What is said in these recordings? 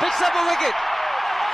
Picks up a wicket.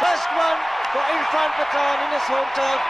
First one for Irfan Pathan in his home turf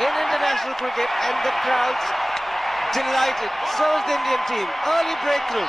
in international cricket and the crowds delighted. So is the Indian team. Early breakthrough.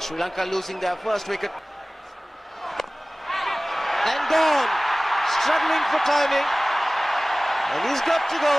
Sri Lanka losing their first wicket. And gone. Struggling for timing. And he's got to go.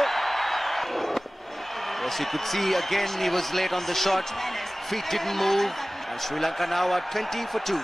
As you could see again he was late on the shot. Feet didn't move. And Sri Lanka now are 20 for 2.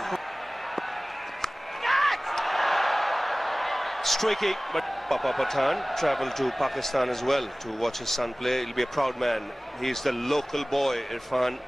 Streaky, but Papa Pathan travelled to Pakistan as well to watch his son play. He'll be a proud man. He's the local boy, Irfan.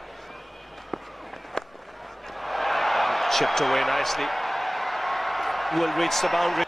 Chipped away nicely. Will reach the boundary.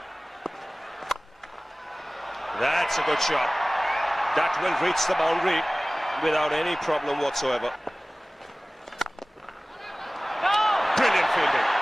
That's a good shot. That will reach the boundary without any problem whatsoever. Brilliant fielding.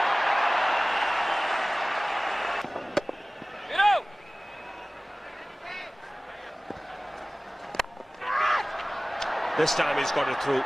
This time he's got it through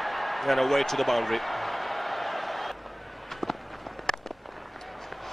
and away to the boundary.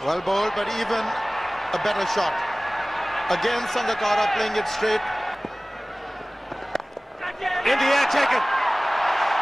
Well bowled, but even a better shot. Again, Sangakkara playing it straight. In the air taken.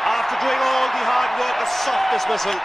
After doing all the hard work, a soft dismissal.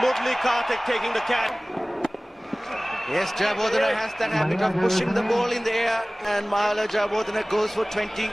Murali Karthik taking the catch. Yes, Jayawardene has that habit of pushing the ball in the air and Mahela Jayawardene goes for 20.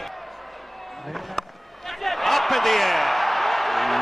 In the air.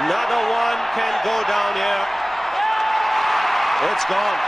Another one can go down here. It's gone.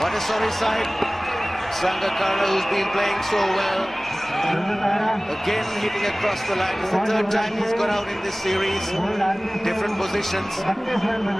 What a sorry sight. Sangakkara, who's been playing so well, again hitting across the line. It's the third time he's got out in this series. Different positions.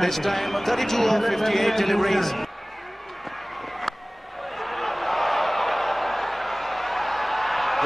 This time 32 of 58 deliveries.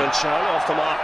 Dilshan off the mark.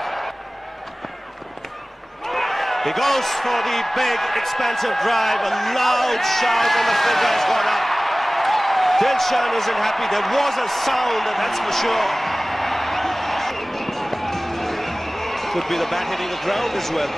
He goes for the big, expansive drive. A loud shout and the figure has gone up. Dilshan isn't happy. There was a sound, that's for sure. Could be the bat hitting the ground as well.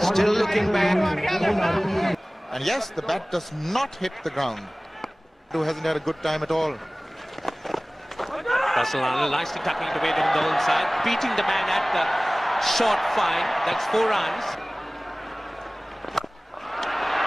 Still looking back. And yes, the bat does not hit the ground. Who hasn't had a good time at all. Russell Arnold nicely tucking it away down the own side, beating the man at the short fine. That's four runs.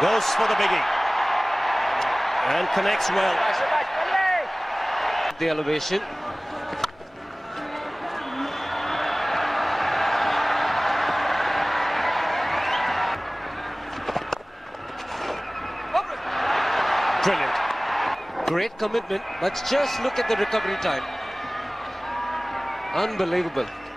Goes for the biggie. And connects well. The elevation. Brilliant. Great commitment, but just look at the recovery time. Unbelievable.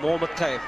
Kaif.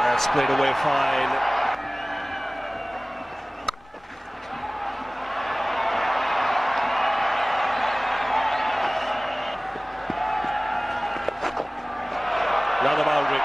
That's played away fine. Another boundary.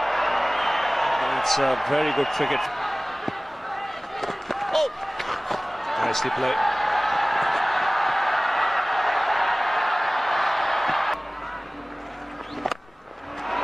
It's a very good cricket. Oh! Nicely played.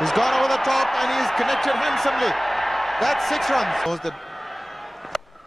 He's gone over the top and he's connected handsomely. That's six runs. That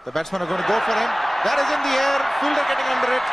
the batsmen are going to go for him. That is in the air. Fielder getting under it.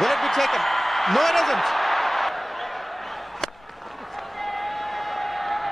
Will it be taken? No, it isn't.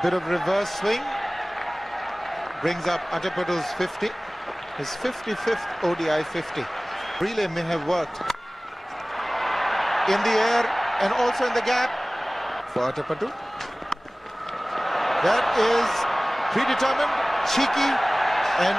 Bit of reverse swing. Brings up Atapattu's 50. His 55th ODI 50. Relay may have worked. In the air and also in the gap for Attapadu. That is predetermined, cheeky, and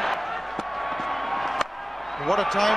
what a time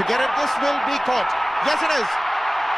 to get it. This will be caught. Yes, it is.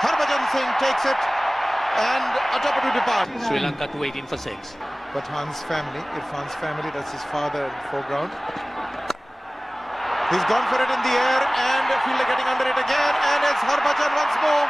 Harbhajan Singh takes it, and Atapattu departs. Sri Lanka to 18 for 6. Pathan's family, Irfan's family, that's his father in foreground. He's gone for it in the air, and fielder getting under it again, and it's Harbhajan once more.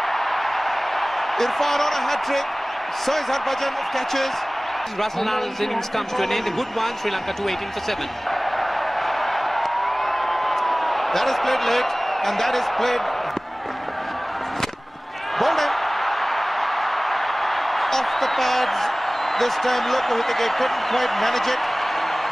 Irfan on a hat-trick. So is Harbhajan of catches. Russell Arnold's innings comes to an end. A good one. Sri Lanka to 18 for 7. That is played late, and that is played. Bowled him. Off the pads, This time, look, Hettige couldn't quite manage it.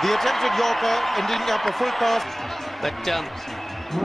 The attempted Yorker ending up a full toss. But um,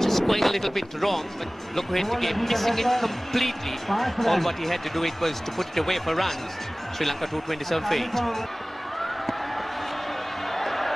just going a little bit wrong. But Lokuhettige missing it completely. All what he had to do it was to put it away for runs. Sri Lanka 227 for 8.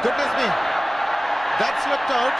Goodness me. That slipped out.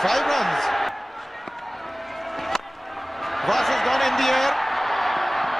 Five runs. Vas has gone in the air.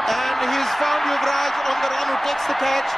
And he's found Yuvraj on the run who takes the catch.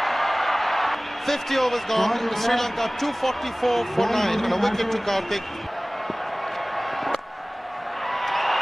50 overs gone. Sri Lanka 244 for 9 and a wicket to Karthik.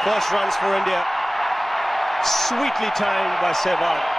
First runs for India. Sweetly timed by Sehwag.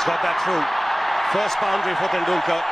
He's got that through. First boundary for Tendulkar.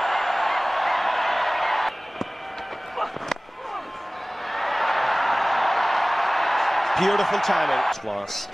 Beautiful timing. Class.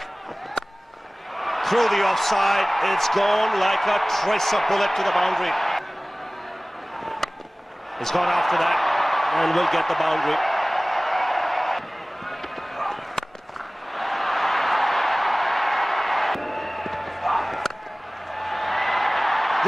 Through the offside, it's gone like a tracer bullet to the boundary. He's gone after that and will get the boundary.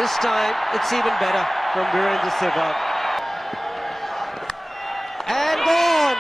This time, it's even better from Virendra Sehwag. And gone!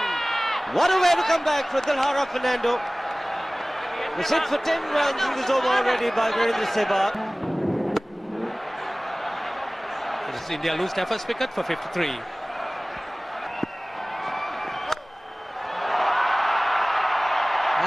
What a way to come back for Dilhara Fernando. Was hit for 10 runs in this over already by Virendra Sehwag. India lose their first wicket for 53?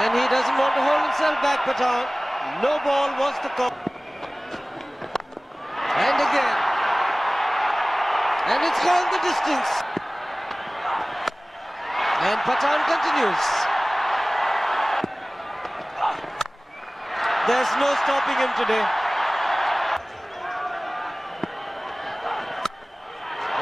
And he doesn't want to hold himself back, Pathan. No ball was the call. And again. And it's gone the distance. And Pathan continues. There's no stopping him today.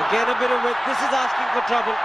Again a bit of it. This is asking for trouble.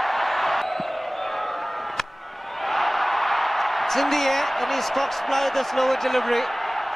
It's in the air and he's foxfly the slower delivery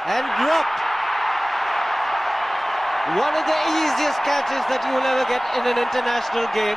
and dropped. One of the easiest catches that you will ever get in an international game.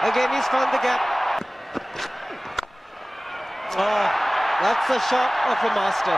Again, he's found the gap. Oh, that's the shot of a master.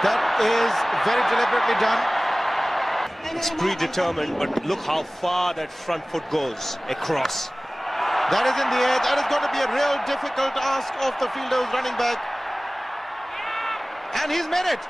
That is very deliberately done. It's predetermined, but look how far that front foot goes across. That is in the air. That is going to be a real difficult ask of the fielder who's running back. And he's made it.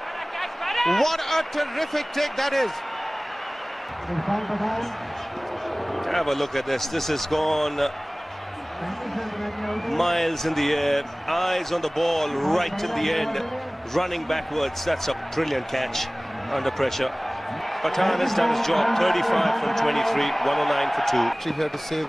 What a terrific take that is. Have a look at this. This has gone miles in the air, eyes on the ball right in the end, running backwards. That's a brilliant catch under pressure. Pathan has done his job, 35 from 23, 109 for 2. Actually here to save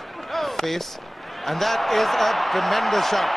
face. And that is a tremendous shot.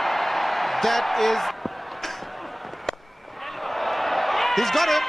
That is... He's got it.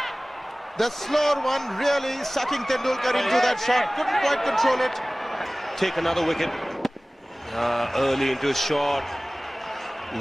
The slower one really sucking Tendulkar into that shot. Couldn't quite control it. Take another wicket. Uh, early into his shot.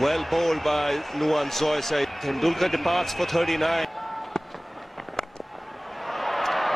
Well bowled by Nuwan Zoysa. Tendulkar departs for 39.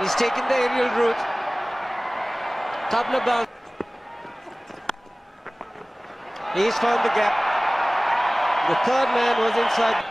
He's taken the aerial route. Tabla bounce. He's found the gap. The third man was inside.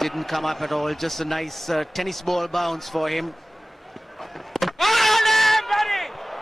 Didn't come up at all. Just a nice uh, tennis ball bounce for him.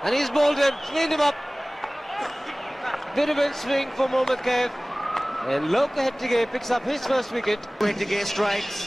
And he's bowled him, cleaned him up. Bit of a swing for Mohammad Kaif. And Lokuhettige picks up his first wicket. Hettige strikes.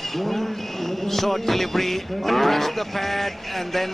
Short delivery. Brushed the pad and then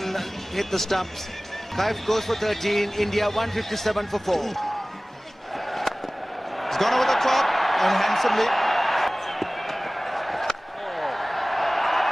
hit the stumps. Kaif goes for 13. India 157 for 4. He's gone over the top and handsomely.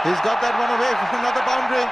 He's got that one away for another boundary.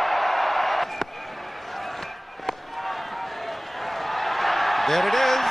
There it is.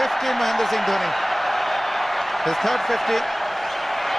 50 Mahendra Singh Dhoni. His third 50.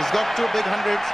He's got two big hundreds.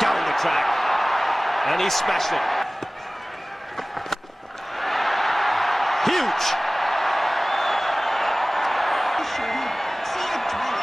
Down the track. And he smashed it. Huge.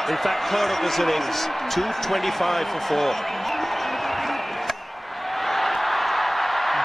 In fact, third of his innings, 225 for four.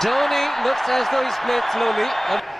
Dhoni looks as though he's played slowly.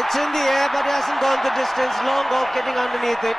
It's in the air, but it hasn't gone the distance. Long off, getting underneath it.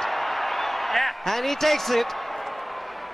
And he takes it.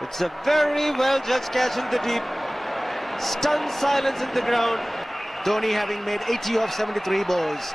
It's a very well judged catch in the deep. Stunned silence in the ground. Dhoni having made 80 of 73 balls.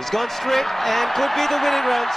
He's gone straight and could be the winning runs.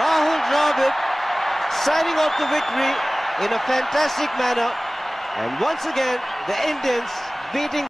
Rahul Dravid signing off the victory in a fantastic manner. And once again, the Indians beating